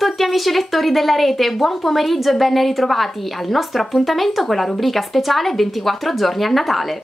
tutti amici lettori della rete, buon pomeriggio e ben ritrovati al nostro appuntamento con la rubrica speciale 24 giorni al Natale.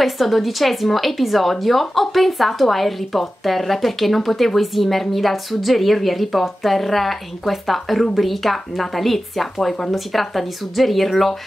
Questo dodicesimo episodio ho pensato a Harry Potter perché non potevo esimermi dal suggerirvi Harry Potter in questa rubrica natalizia. Poi quando si tratta di suggerirlo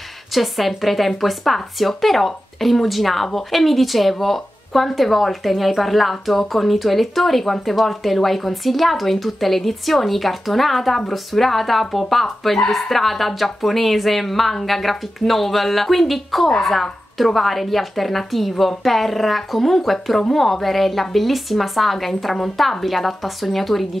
c'è sempre tempo e spazio, però rimuginavo e mi dicevo quante volte ne hai parlato con i tuoi lettori, quante volte lo hai consigliato in tutte le edizioni, cartonata, brossurata, pop-up, illustrata, giapponese, manga, graphic novel. Quindi cosa trovare di alternativo per comunque promuovere la bellissima saga intramontabile adatta a sognatori di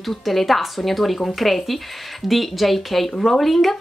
tutte le età, sognatori concreti di J.K. Rowling.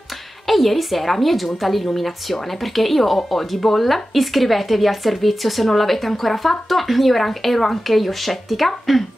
E ieri sera mi è giunta l'illuminazione perché io ho Audible, iscrivetevi al servizio se non l'avete ancora fatto, io ero anche io scettica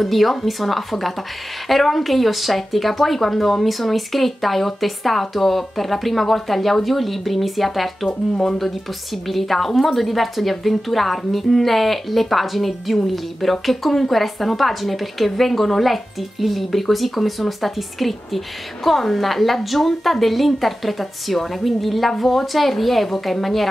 Oddio, mi sono affogata. Ero anche io scettica, poi quando mi sono iscritta e ho testato per la prima volta gli audiolibri mi si è aperto un mondo di possibilità, un modo diverso di avventurarmi nelle pagine di un libro, che comunque restano pagine perché vengono letti i libri così come sono stati scritti, con l'aggiunta dell'interpretazione, quindi la voce rievoca in maniera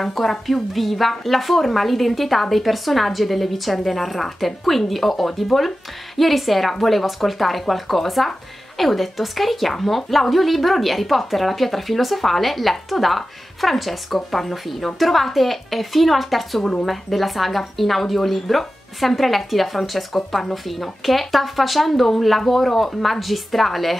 ancora più viva la forma, l'identità dei personaggi e delle vicende narrate. Quindi ho Audible Ieri sera volevo ascoltare qualcosa e ho detto scarichiamo l'audiolibro di Harry Potter la pietra filosofale letto da Francesco Pannofino. Trovate eh, fino al terzo volume della saga in audiolibro sempre letti da Francesco Pannofino che sta facendo un lavoro magistrale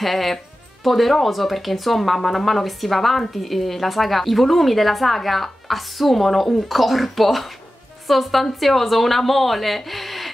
eh, poderoso perché insomma mano a mano che si va avanti eh, saga, i volumi della saga assumono un corpo sostanzioso, una mole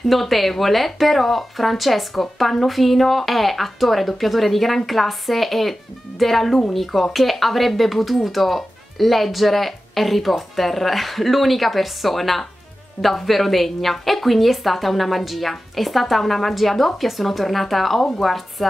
notevole, però Francesco Pannofino è attore, doppiatore di gran classe ed era l'unico che avrebbe potuto leggere Harry Potter, l'unica persona davvero degna. E quindi è stata una magia. È stata una magia doppia sono tornata a Hogwarts.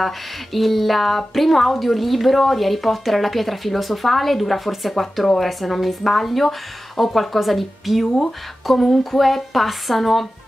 Il primo audiolibro di Harry Potter e la pietra filosofale dura forse 4 ore se non mi sbaglio o qualcosa di più. Comunque passano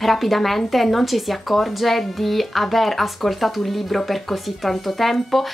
rapidamente non ci si accorge di aver ascoltato un libro per così tanto tempo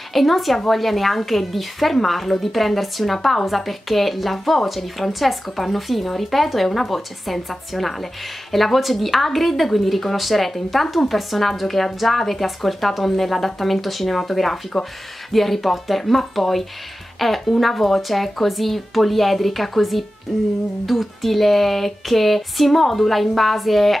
e non si ha voglia neanche di fermarlo, di prendersi una pausa perché la voce di Francesco Pannofino, ripeto, è una voce sensazionale. È la voce di Hagrid, quindi riconoscerete intanto un personaggio che già avete ascoltato nell'adattamento cinematografico di Harry Potter, ma poi è una voce così poliedrica, così mh, duttile, che si modula in base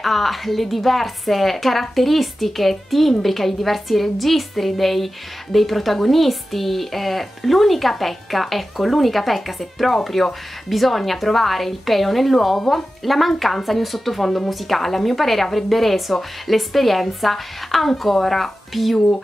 alle diverse caratteristiche timbriche, ai diversi registri dei, dei protagonisti. Eh, l'unica pecca, ecco, l'unica pecca se proprio bisogna trovare il pelo nell'uovo, la mancanza di un sottofondo musicale. A mio parere avrebbe reso l'esperienza ancora più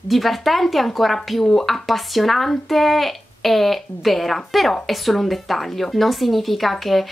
divertente, ancora più appassionante è vera, però è solo un dettaglio. Non significa che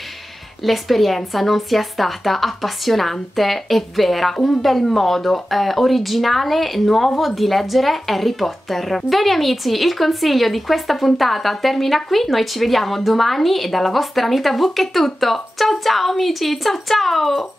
l'esperienza non sia stata appassionante e vera. Un bel modo eh, originale nuovo di leggere Harry Potter. Bene amici, il consiglio di questa puntata termina qui, noi ci vediamo domani e dalla vostra Anita Book è tutto. Ciao ciao amici, ciao ciao!